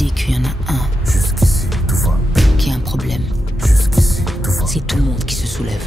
Dès qu'il y en a un Jusqu'ici, tout va. qui a un problème, Jusqu'ici, tout va. c'est tout le monde qui se soulève.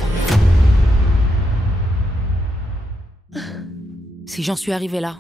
Si j'en suis arrivé là,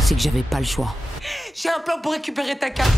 c'est que j'avais pas le choix. J'ai un plan pour récupérer ta carte.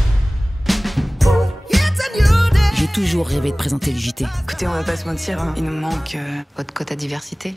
J'ai toujours rêvé de présenter le JT. Écoutez, on va pas se mentir, hein. il nous manque euh, votre quota diversité.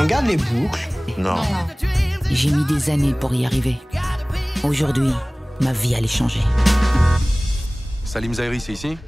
On garde les boucles. Non. J'ai mis des années pour y arriver. Aujourd'hui, ma vie allait changer. Salim Zahiri, c'est ici?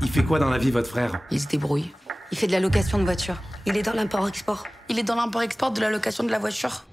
Il fait quoi dans la vie, votre frère? Il se débrouille. Il fait de la location de voiture. Il est dans l'import-export. Il est dans l'import-export de la location de la voiture.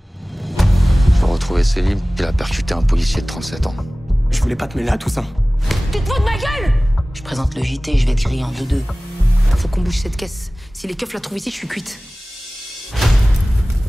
J'ai retrouvé Selim, il a percuté un policier de 37 ans. Je voulais pas te mêler à tout ça. Je présente le JT, je vais te griller en deux-deux. Faut qu'on bouge cette caisse. Si les keufs la trouvent ici, je suis cuite.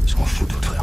Je m'en fous de votre frère.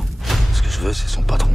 C'est son patron.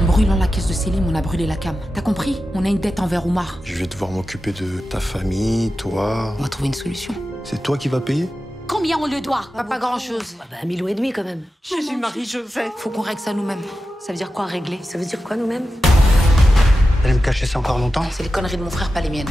En brûlant la caisse de Célim, on a brûlé la cam. T'as compris? On a une dette envers Oumar. Je vais devoir m'occuper de ta famille, toi. On va trouver une solution. C'est toi qui vas payer? Combien on le doit? Pas, pas grand-chose. Bah, un million et demi quand même. Jésus, Marie, Joseph. Faut qu'on règle ça nous-mêmes. Ça veut dire quoi régler? Ça veut dire quoi nous-mêmes? Vous allez me cacher ça encore longtemps? C'est les conneries de mon frère, pas les miennes.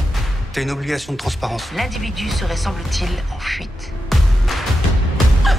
T'as une obligation de transparence. L'individu serait, semble-t-il, en fuite.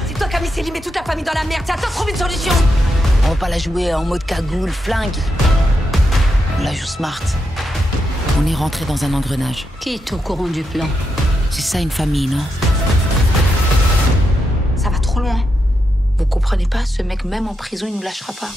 C'est toi qui as mis Célim et toute la famille dans la merde. C'est à toi de trouver une solution. On va pas la jouer en mode cagoule, flingue. On la joue smart. On est rentré dans un engrenage. Qui est au courant du plan C'est ça une famille, non? Ça va trop loin. Vous comprenez pas Ce mec, même en prison, il nous lâchera pas.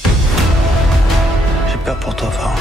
J'ai peur pour toi, Farah.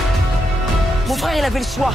Mon frère, il avait le choix.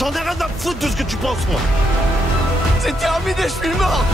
J'en ai rien à foutre de ce que tu penses, moi. C'est terminé, je suis mort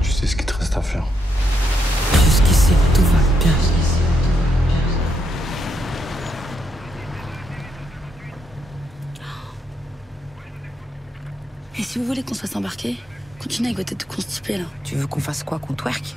Tu sais ce qu'il te reste à faire. Et si vous voulez qu'on se fasse embarquer, continuez avec de constipée là. Tu veux qu'on fasse quoi Qu'on twerk?